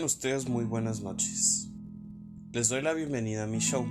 Ustedes muy buenas noches. Les doy la bienvenida a mi show,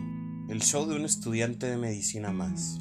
el show de un estudiante de medicina más.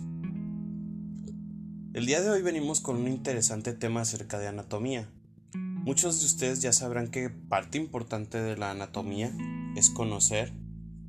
El día de hoy venimos con un interesante tema acerca de anatomía. Muchos de ustedes ya sabrán que parte importante de la anatomía es conocer,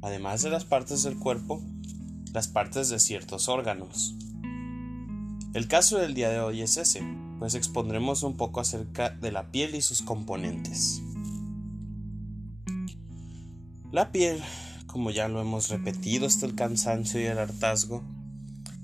además de las partes del cuerpo, las partes de ciertos órganos. El caso del día de hoy es ese, pues expondremos un poco acerca de la piel y sus componentes. La piel, como ya lo hemos repetido hasta el cansancio y el hartazgo,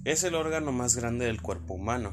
es el órgano más grande del cuerpo humano.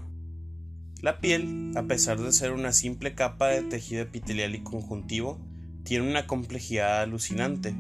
La piel, a pesar de ser una simple capa de tejido epitelial y conjuntivo, tiene una complejidad alucinante.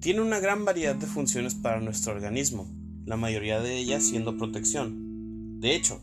Tiene una gran variedad de funciones para nuestro organismo, la mayoría de ellas siendo protección. De hecho,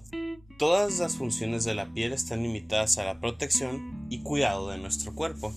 todas las funciones de la piel están limitadas a la protección y cuidado de nuestro cuerpo.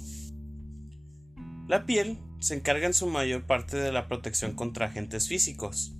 La piel se encarga en su mayor parte de la protección contra agentes físicos,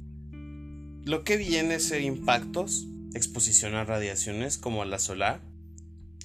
lo que viene a ser impactos, exposición a radiaciones como la solar,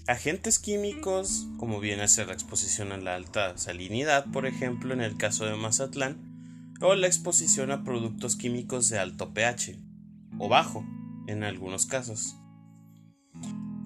agentes químicos como viene a ser la exposición a la alta salinidad, por ejemplo en el caso de Mazatlán, o la exposición a productos químicos de alto pH o bajo en algunos casos.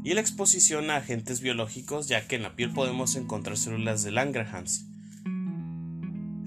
Y la exposición a agentes biológicos, ya que en la piel podemos encontrar células de Langerhans.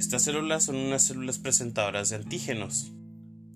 Estas células son unas células presentadoras de antígenos,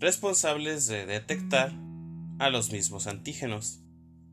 responsables de detectar a los mismos antígenos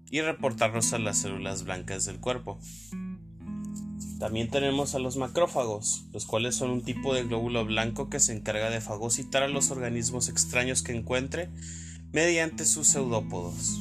y reportarlos a las células blancas del cuerpo. También tenemos a los macrófagos, los cuales son un tipo de glóbulo blanco que se encarga de fagocitar a los organismos extraños que encuentre mediante sus pseudópodos.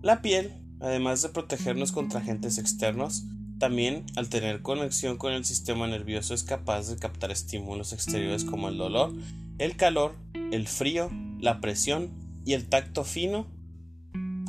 La piel, además de protegernos contra agentes externos, también al tener conexión con el sistema nervioso es capaz de captar estímulos exteriores como el dolor, el calor, el frío, la presión y el tacto fino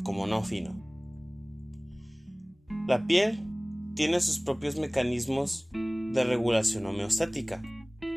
como no fino. La piel tiene sus propios mecanismos de regulación homeostática,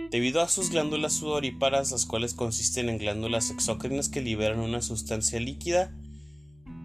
debido a sus glándulas sudoríparas, las cuales consisten en glándulas exócrinas que liberan una sustancia líquida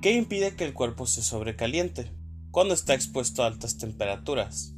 que impide que el cuerpo se sobrecaliente cuando está expuesto a altas temperaturas.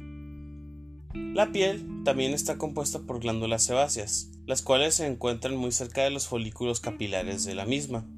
La piel también está compuesta por glándulas sebáceas, las cuales se encuentran muy cerca de los folículos capilares de la misma.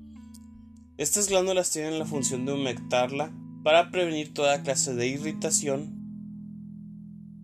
Estas glándulas tienen la función de humectarla para prevenir toda clase de irritación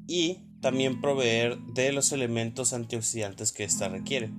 y también proveer de los elementos antioxidantes que ésta requiere.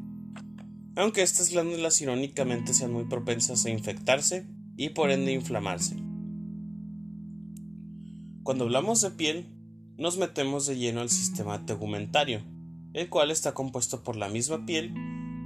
Aunque estas glándulas irónicamente sean muy propensas a infectarse y por ende inflamarse. Cuando hablamos de piel, nos metemos de lleno al sistema tegumentario, el cual está compuesto por la misma piel,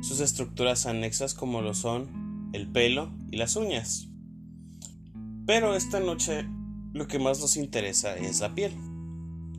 sus estructuras anexas como lo son el pelo y las uñas. Pero esta noche lo que más nos interesa es la piel.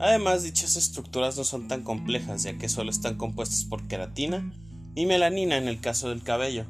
Además, dichas estructuras no son tan complejas, ya que solo están compuestas por queratina y melanina en el caso del cabello,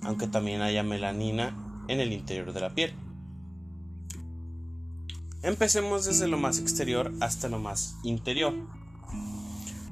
aunque también haya melanina en el interior de la piel. Empecemos desde lo más exterior hasta lo más interior.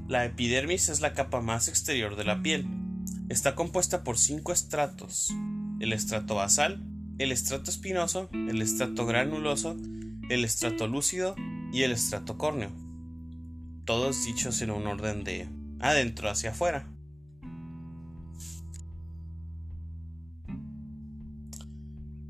La epidermis es la capa más exterior de la piel. Está compuesta por cinco estratos: el estrato basal, el estrato espinoso, el estrato granuloso, el estrato lúcido y el estrato córneo, todos dichos en un orden de adentro hacia afuera.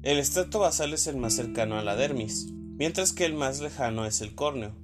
El estrato basal es el más cercano a la dermis, mientras que el más lejano es el córneo.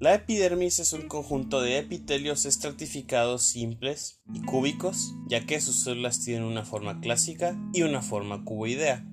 La epidermis es un conjunto de epitelios estratificados simples y cúbicos, ya que sus células tienen una forma clásica y una forma cuboidea.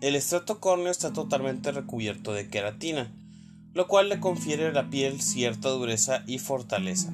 El estrato córneo está totalmente recubierto de queratina, lo cual le confiere a la piel cierta dureza y fortaleza.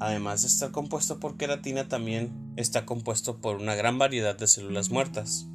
Además de estar compuesto por queratina, también está compuesto por una gran variedad de células muertas,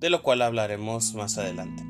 de lo cual hablaremos más adelante.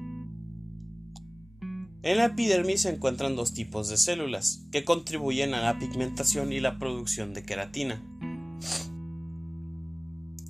En la epidermis se encuentran dos tipos de células que contribuyen a la pigmentación y la producción de queratina.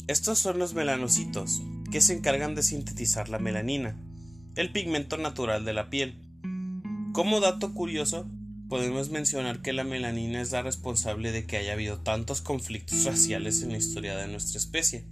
Estos son los melanocitos, que se encargan de sintetizar la melanina, el pigmento natural de la piel. Como dato curioso, podemos mencionar que la melanina es la responsable de que haya habido tantos conflictos raciales en la historia de nuestra especie.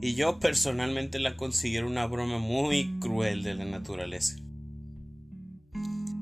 Y yo personalmente la considero una broma muy cruel de la naturaleza.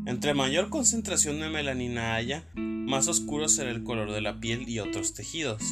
Entre mayor concentración de melanina haya, más oscuro será el color de la piel y otros tejidos.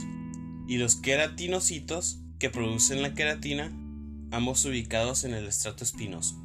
Y los queratinocitos que producen la queratina, ambos ubicados en el estrato espinoso.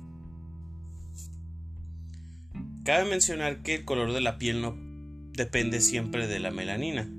Cabe mencionar que el color de la piel no depende siempre de la melanina,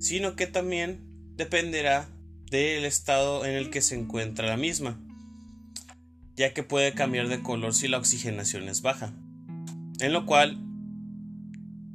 sino que también dependerá del estado en el que se encuentra la misma, ya que puede cambiar de color si la oxigenación es baja, en lo cual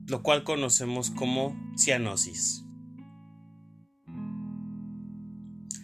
lo cual conocemos como cianosis.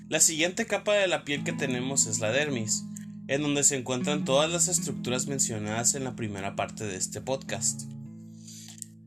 La siguiente capa de la piel que tenemos es la dermis, en donde se encuentran todas las estructuras mencionadas en la primera parte de este podcast.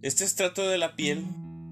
Este estrato de la piel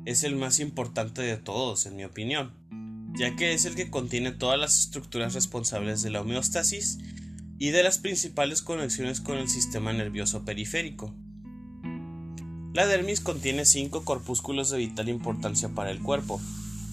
es el más importante de todos, en mi opinión, ya que es el que contiene todas las estructuras responsables de la homeostasis y de las principales conexiones con el sistema nervioso periférico. La dermis contiene cinco corpúsculos de vital importancia para el cuerpo.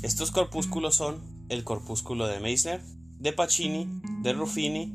Estos corpúsculos son el corpúsculo de Meissner, de Pacini, de Ruffini,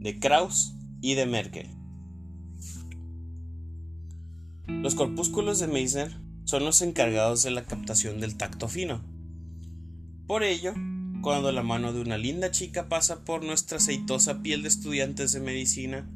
de Krauss y de Merkel. Los corpúsculos de Meissner son los encargados de la captación del tacto fino. Por ello, cuando la mano de una linda chica pasa por nuestra aceitosa piel de estudiantes de medicina,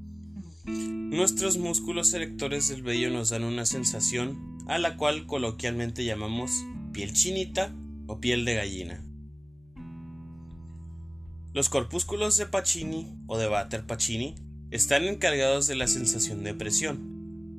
nuestros músculos erectores del vello nos dan una sensación a la cual coloquialmente llamamos piel chinita o piel de gallina. Los corpúsculos de Pacini o de Bater Pacini están encargados de la sensación de presión,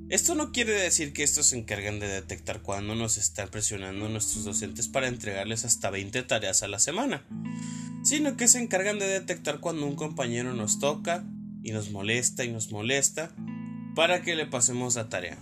esto no quiere decir que estos se encargan de detectar cuando nos están presionando nuestros docentes para entregarles hasta 20 tareas a la semana, sino que se encargan de detectar cuando un compañero nos toca y nos molesta y nos molesta para que le pasemos la tarea.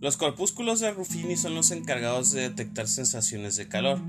Los corpúsculos de Ruffini son los encargados de detectar sensaciones de calor.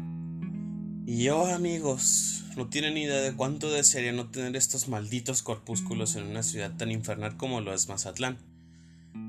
Y yo, amigos, no tienen idea de cuánto desearía no tener estos malditos corpúsculos en una ciudad tan infernal como lo es Mazatlán.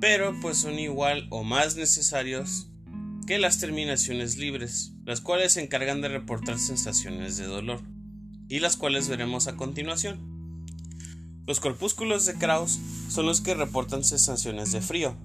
Pero pues son igual o más necesarios que las terminaciones libres, las cuales se encargan de reportar sensaciones de dolor, y las cuales veremos a continuación. Los corpúsculos de Krauss son los que reportan sensaciones de frío.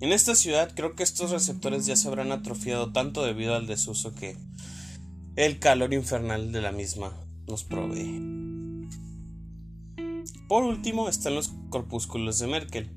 En esta ciudad creo que estos receptores ya se habrán atrofiado tanto debido al desuso que el calor infernal de la misma nos provee. Por último están los corpúsculos de Merkel,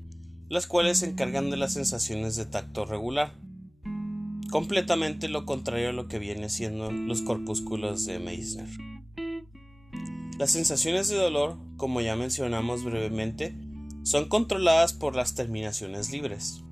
las cuales se encargan de las sensaciones de tacto regular, completamente lo contrario a lo que viene siendo los corpúsculos de Meissner. Las sensaciones de dolor, como ya mencionamos brevemente, son controladas por las terminaciones libres.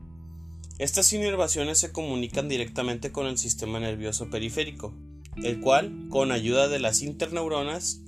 Estas inervaciones se comunican directamente con el sistema nervioso periférico, el cual, con ayuda de las interneuronas,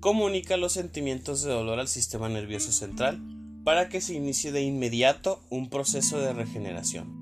comunica los sentimientos de dolor al sistema nervioso central para que se inicie de inmediato un proceso de regeneración.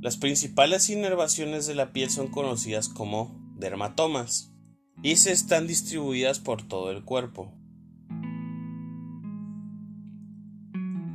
Las principales inervaciones de la piel son conocidas como dermatomas y se están distribuidas por todo el cuerpo.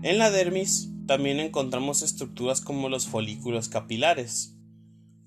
En la dermis también encontramos estructuras como los folículos capilares,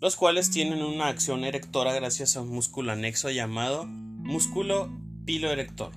los cuales tienen una acción erectora gracias a un músculo anexo llamado músculo piloerector.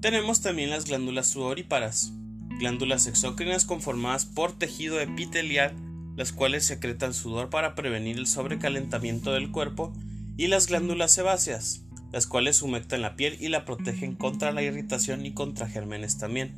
Tenemos también las glándulas sudoríparas, glándulas exócrinas conformadas por tejido epitelial, las cuales secretan sudor para prevenir el sobrecalentamiento del cuerpo, y las glándulas sebáceas, las cuales humectan la piel y la protegen contra la irritación y contra gérmenes también,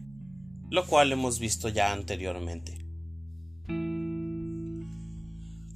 lo cual hemos visto ya anteriormente.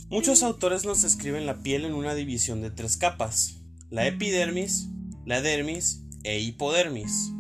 Muchos autores nos describen la piel en una división de tres capas, la epidermis, la dermis e hipodermis.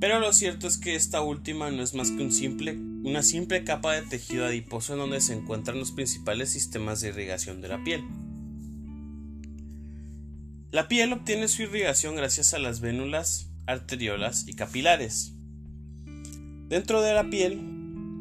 Pero lo cierto es que esta última no es más que una simple capa de tejido adiposo en donde se encuentran los principales sistemas de irrigación de la piel. La piel obtiene su irrigación gracias a las vénulas, arteriolas y capilares. Dentro de la piel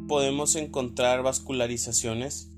podemos encontrar vascularizaciones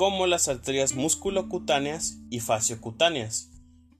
como las arterias musculocutáneas y fasciocutáneas,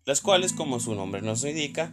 las cuales, como su nombre nos indica,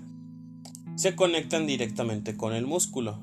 se conectan directamente con el músculo.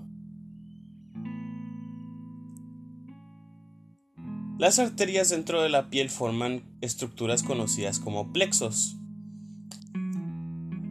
Las arterias dentro de la piel forman estructuras conocidas como plexos.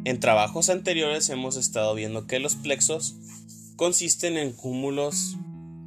En trabajos anteriores hemos estado viendo que los plexos consisten en cúmulos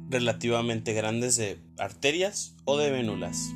relativamente grandes de arterias o de vénulas.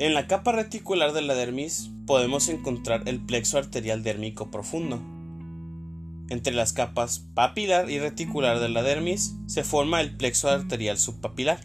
En la capa reticular de la dermis podemos encontrar el plexo arterial dérmico profundo. Entre las capas papilar y reticular de la dermis se forma el plexo arterial subpapilar,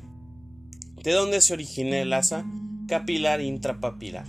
de donde se origina el asa capilar intrapapilar.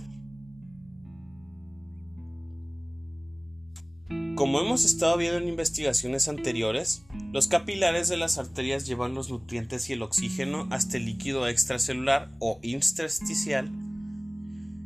Como hemos estado viendo en investigaciones anteriores, los capilares de las arterias llevan los nutrientes y el oxígeno hasta el líquido extracelular o intersticial,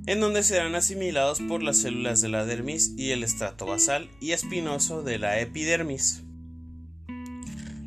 en donde serán asimilados por las células de la dermis y el estrato basal y espinoso de la epidermis.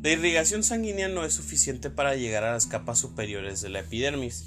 La irrigación sanguínea no es suficiente para llegar a las capas superiores de la epidermis,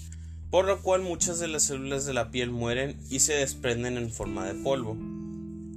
por lo cual muchas de las células de la piel mueren y se desprenden en forma de polvo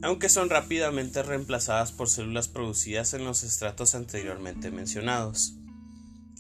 aunque son rápidamente reemplazadas por células producidas en los estratos anteriormente mencionados.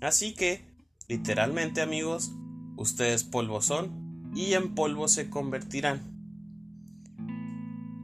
Así que, literalmente amigos, ustedes polvo son y en polvo se convertirán.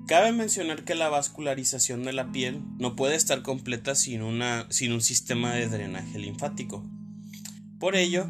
Cabe mencionar que la vascularización de la piel no puede estar completa sin, una, sin un sistema de drenaje linfático. Por ello,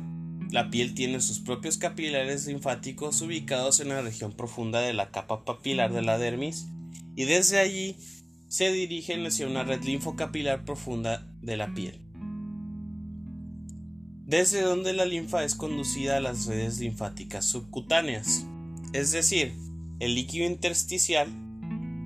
la piel tiene sus propios capilares linfáticos ubicados en la región profunda de la capa papilar de la dermis y desde allí se dirigen hacia una red linfocapilar profunda de la piel, desde donde la linfa es conducida a las redes linfáticas subcutáneas, es decir, el líquido intersticial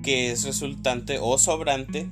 que es resultante o sobrante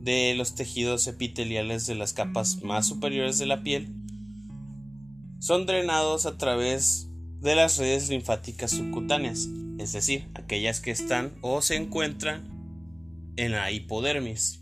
de los tejidos epiteliales de las capas más superiores de la piel son drenados a través de las redes linfáticas subcutáneas, es decir, aquellas que están o se encuentran en la hipodermis.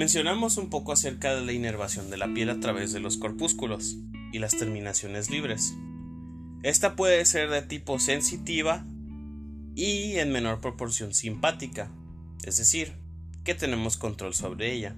Mencionamos un poco acerca de la inervación de la piel a través de los corpúsculos y las terminaciones libres. Esta puede ser de tipo sensitiva y en menor proporción simpática, es decir, que tenemos control sobre ella.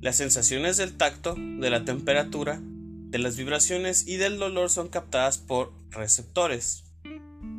Las sensaciones del tacto, de la temperatura de las vibraciones y del dolor son captadas por receptores,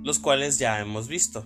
los cuales ya hemos visto.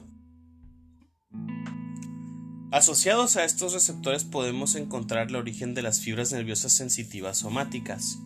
Asociados a estos receptores podemos encontrar el origen de las fibras nerviosas sensitivas somáticas,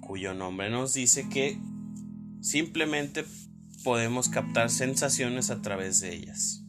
cuyo nombre nos dice que simplemente podemos captar sensaciones a través de ellas.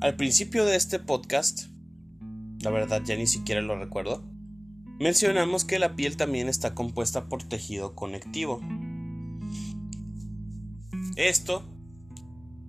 Al principio de este podcast, la verdad ya ni siquiera lo recuerdo, mencionamos que la piel también está compuesta por tejido conectivo. Esto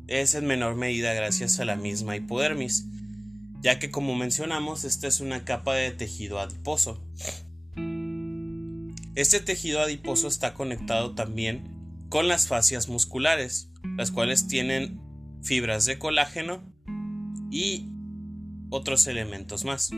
es en menor medida gracias a la misma hipodermis, ya que como mencionamos, esta es una capa de tejido adiposo. Este tejido adiposo está conectado también con las fascias musculares, las cuales tienen fibras de colágeno y otros elementos más,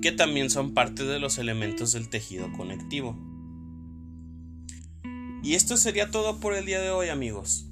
que también son parte de los elementos del tejido conectivo. Y esto sería todo por el día de hoy amigos.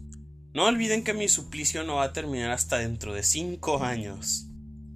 No olviden que mi suplicio no va a terminar hasta dentro de 5 años.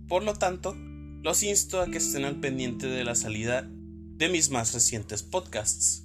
Por lo tanto, los insto a que estén al pendiente de la salida de mis más recientes podcasts.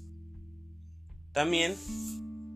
También,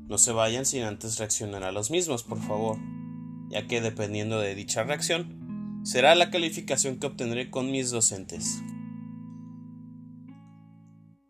no se vayan sin antes reaccionar a los mismos, por favor, ya que dependiendo de dicha reacción, será la calificación que obtendré con mis docentes.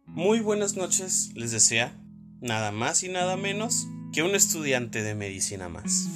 Muy buenas noches les desea nada más y nada menos que un estudiante de medicina más.